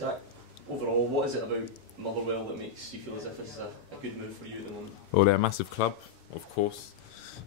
Zak, overall, what is it about Motherwell that makes you feel as if this is a, a good move for you at the moment? Well, they're a massive club, of course.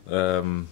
Um,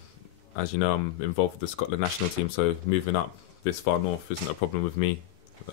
as you know, I'm involved with the Scotland national team, so moving up this far north isn't a problem with me.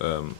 Um,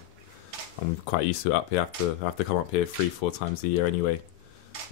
I'm quite used to it up here. I have, to, I have to come up here three, four times a year anyway.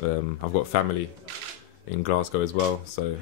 Um, I've got family in Glasgow as well, so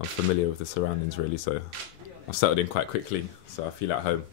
I'm familiar with the surroundings really. So I've settled in quite quickly, so I feel at home.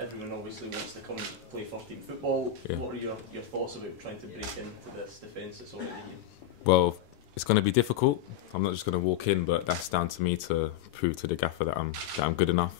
Everyone obviously wants to come and play first team football. Yeah. What are your, your thoughts about trying to break into this defence that's already? Well, it's going to be difficult. I'm not just going to walk in, but that's down to me to prove to the gaffer that I'm that I'm good enough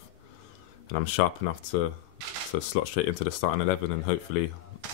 and I'm sharp enough to to slot straight into the starting eleven and hopefully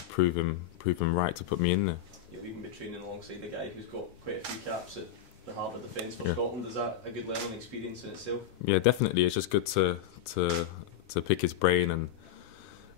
prove him prove him right to put me in there. You'll even be training alongside a guy who's got quite a few caps at the heart of defence for Yeah. Scotland. Is that a good learning experience in itself? Yeah, definitely. It's just good to to to pick his brain and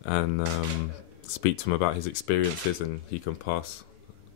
and um, speak to him about his experiences, and he can pass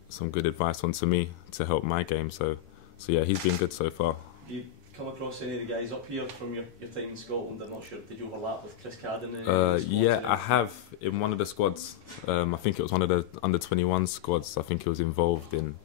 some good advice on to me to help my game. So so yeah, he's been good so far. Have you come across any of the guys up here from your, your time in Scotland? I'm not sure. Did you overlap with Chris Cadden? in any of Uh, yeah, I have in one of the squads. Um, I think it was one of the under twenty one squads. I think he was involved in.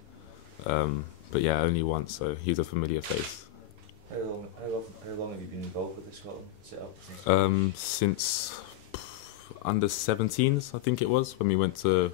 Um, but yeah, only once. So he's a familiar face. How long, how, long, how long have you been involved with the Scotland setup? Since? Um, since under 17s, I think it was when we went to.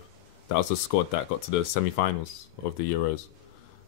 That was the squad that got to the semi-finals of the Euros.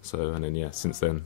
So and then yeah, since then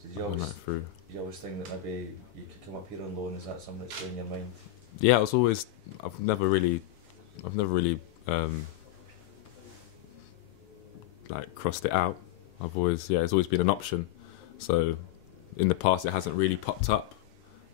Did you always, right through. did you always think that maybe you could come up here on loan? Is that something that's still in your mind? Yeah, I was always. I've never really, I've never really um, like crossed it out. I've always yeah, it's always been an option. So in the past, it hasn't really popped up.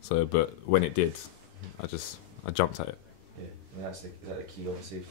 So but when it did, I just I jumped at it. Yeah, I mean that's the, is that the key? Obviously, if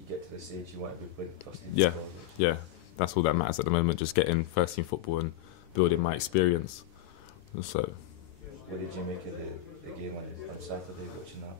you get to the stage you want to be playing first team Yeah. Scotland. Yeah, that's all that matters at the moment. Just getting first team football and building my experience. So What did you make of the, the game on, on Saturday? Watching that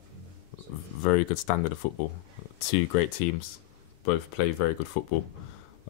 very good standard of football. Two great teams, both play very good football.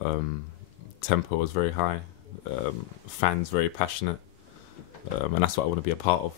Um, tempo was very high. Um, fans very passionate, um, and that's what I want to be a part of.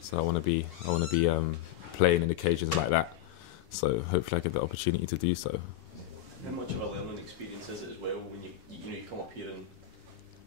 So I want to be I want to be um, playing in occasions like that. So hopefully I get the opportunity to do so. How much of a learning experience is it as well when you you, know you come up here and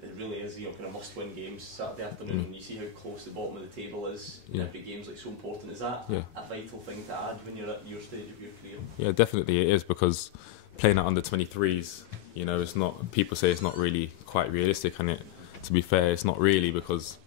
it really is you know kind of must win games Saturday afternoon Mm. and you see how close the bottom of the table is. Yeah. Every game's like so important. Is that Yeah. a vital thing to add when you're at your stage of your career? Yeah, definitely it is because playing at under 23s, you know, it's not. People say it's not really quite realistic, and it. To be fair, it's not really because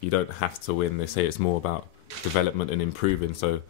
you don't have to win. They say it's more about development and improving. So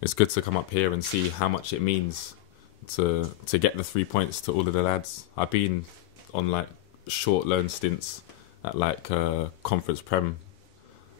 it's good to come up here and see how much it means to to get the three points to all of the lads. I've been on like short loan stints at like uh, conference prem,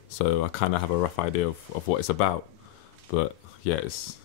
so I kind of have a rough idea of, of what it's about. But yeah, it's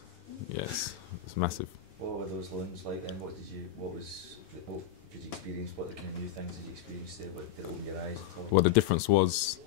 yeah, it's, it's massive. what were those loans like? then? what did you? What was? What did you experience? What kind of new things did you experience there? What did it open your eyes? Well, the difference was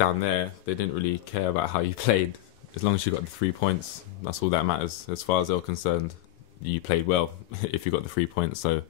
down there, they didn't really care about how you played. As long as you got the three points, that's all that matters. As far as they're concerned, you played well if you got the three points. So,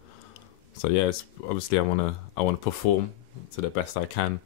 so yeah, obviously I wanna I wanna perform to the best I can,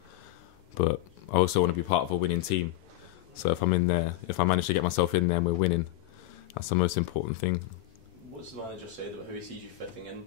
but I also want to be part of a winning team. So if I'm in there, if I manage to get myself in there and we're winning, that's the most important thing. What's the manager said about how he sees you fitting in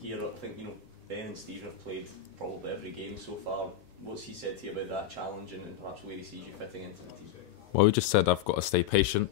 here? I think you know Ben and Stephen have played probably every game so far. What's he said to you about that challenge and, and perhaps where he sees you fitting into the team? Well, we just said I've got to stay patient.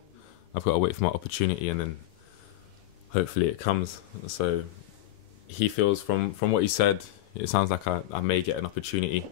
I've got to wait for my opportunity, and then hopefully it comes. So he feels from from what he said, it sounds like I, I may get an opportunity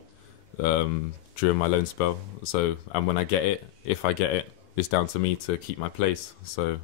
um, during my loan spell. So and when I get it, if I get it, it's down to me to keep my place. So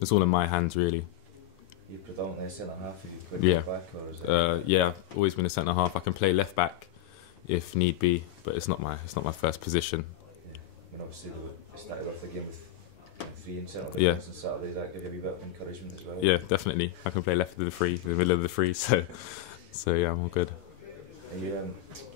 it's all in my hands, really. You predominantly a centre half. Have you played Yeah. left back or is it? Uh, yeah, always been a centre half. I can play left back if need be, but it's not my it's not my first position. yeah. I mean, obviously they started off the game with three in centre Yeah. on Saturday. That give you a bit of encouragement as well? Yeah, definitely. I can play left of the free, in the middle of the free. So, so yeah, I'm all good. You, um,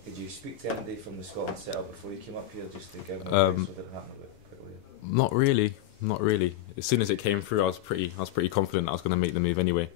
did you speak to Andy from the Scotland setup before you came up here, just to give them Um, advice what had happened a? Not really, not really. As soon as it came through, I was pretty, I was pretty confident I was going to make the move anyway.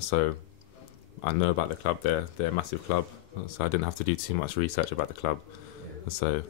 So, I know about the club. They're they're a massive club, so I didn't have to do too much research about the club. Yeah. So,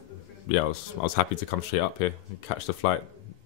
yeah, I was I was happy to come straight up here and catch the flight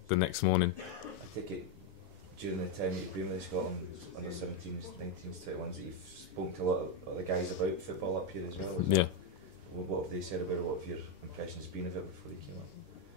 the next morning. I think it during the time you've been League Scotland, under 17s, 19s, 21s, that you've spoken to a lot of other guys about football up here as well. is Yeah. What, what have they said about it? What have your impressions been of it before you came up?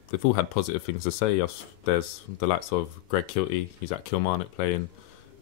they've all had positive things to say. There's the likes of Greg Kiltie, he's at Kilmarnock playing,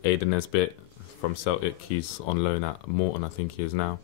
Aidan Nesbitt from Celtic, he's on loan at Morton, I think he is now.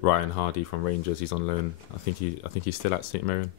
Ryan Hardie from Rangers, he's on loan. I think he, I think he's still at St Mirren.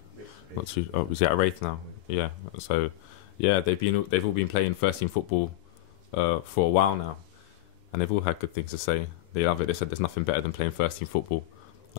Not too. Oh, was he at Raith now? Yeah. So, yeah, they've been they've all been playing first team football uh, for a while now, and they've all had good things to say. They love it. They said there's nothing better than playing first team football.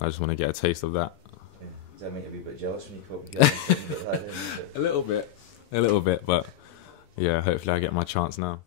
I just want to get a taste of that. Yeah. Does that make you a bit jealous when you come up and get something about that? it? A little bit, a little bit, but yeah, hopefully I get my chance now.